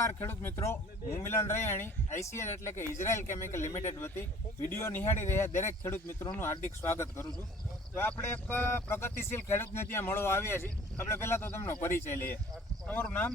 નમસ્કાર ખેડૂત મિત્રો. હું મિલન રૈયાણી આઈસીએલ એટલે કે ઇઝરાયલ કેમિકલ લિમિટેડ વતી વીડિયો નિહાળી રહ્યા દરેક ખેડૂત મિત્રોનું હાર્દિક સ્વાગત કરું છું. તો આપણે એક પ્રગતિશીલ ખેડૂતને ત્યાં મળવા આવ્યા છીએ. આપણે પહેલાં તો તમને પરિચય લઈએ. તમારું નામ?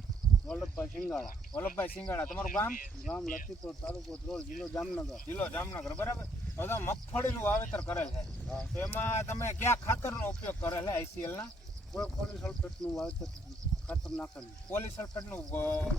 વલ્લભભાઈ સિંગાળા. વલ્લભભાઈ સિંગાળા. તમારું ગામ? ગામ લખીપુર તાલુકો ધ્રોલ જિલ્લો જામનગર. જિલ્લો જામનગર. બરાબર? તો તમે મગફળીનું વાવેતર કરેલ છે. તો એમાં તમે કયા ખાતરનો ઉપયોગ કરેલ છે આઈસીએલના? કોઈ પોલી સલ્ફેટનું વાવેતર ખાતર નાખેલું પોલીસલ્ફેટનું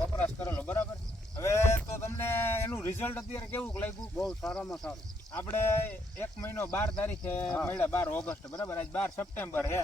વપરાશ કરેલો બરાબર? હવે તો તમને એનું રિઝલ્ટ અત્યારે કેવું લાગ્યું? બહુ સારામાં સારું. આપણે એક મહિનો બાર તારીખે મળ્યા બાર ઓગસ્ટ બરાબર? આજ બાર સપ્ટેમ્બર હે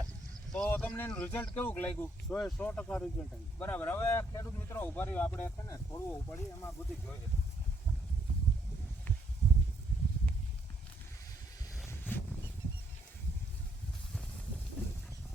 તો તમને એનું રિઝલ્ટ કેવું લાગ્યું? સો સો ટકા રિઝલ્ટ બરાબર. હવે ખેડૂત મિત્રો ઊભા રહ્યો આપણે છે ને થોડું પડી એમાં બધી જોઈએ.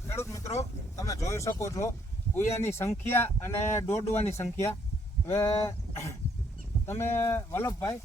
ખેડૂત મિત્રો તમે જોઈ શકો છો કુયાની સંખ્યા અને દોડવાની સંખ્યા. હવે તમે વલ્લભભાઈ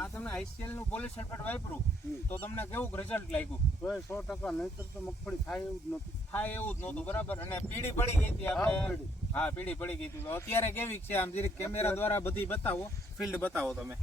આ તમે આઈસીએલનું પોલીસ સલ્ફેટ વાપર્યું તો તમને કેવું રિઝલ્ટ લાગ્યું? એ સો ટકા નહીતર તો મગફળી થાય એવું જ નહોતું. થાય એવું જ નહોતું બરાબર? અને પીળી પડી ગઈ હતી આપણે. હા પીળી. પડી ગઈ હતી. તો અત્યારે કેવી છે? આમ જરીક કેમેરા દ્વારા બધી બતાવો ફિલ્ડ બતાવો તમે.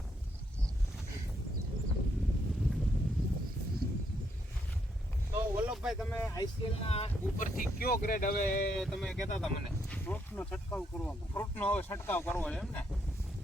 વલ્લભભાઈ તમે આઈસીએલ ના ઉપરથી કયો ગ્રેડ હવે તમે કહેતા હતા મને? ફ્રૂટનો છંટકાવ કરવો ફ્રૂટનો હવે છંટકાવ કરવો છે એમ ને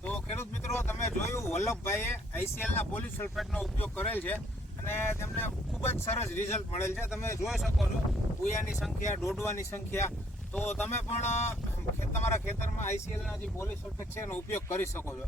તો ખેડૂત મિત્રો તમે જોયું વલ્લભભાઈએ આઈસીએલના પોલીસ સલ્ફેટનો ઉપયોગ કરેલ છે અને તેમને ખૂબ જ સરસ રિઝલ્ટ મળેલ છે. તમે જોઈ શકો છો કુયાની સંખ્યા દોડવાની સંખ્યા. તો તમે પણ તમારા ખેતરમાં આઈસીએલના જે પોલીસ સલ્ફેટ છે એનો ઉપયોગ કરી શકો છો.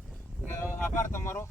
આભાર તમારો.